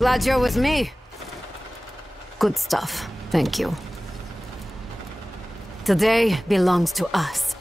Glad you're with me. Good stuff. Thank you. Today belongs to us.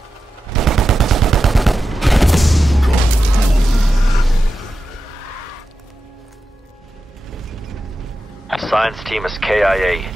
Science team is KIA.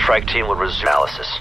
Strike team will resume analysis.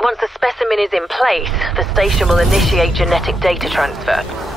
Once the specimen is in place, the station will initiate genetic data transfer.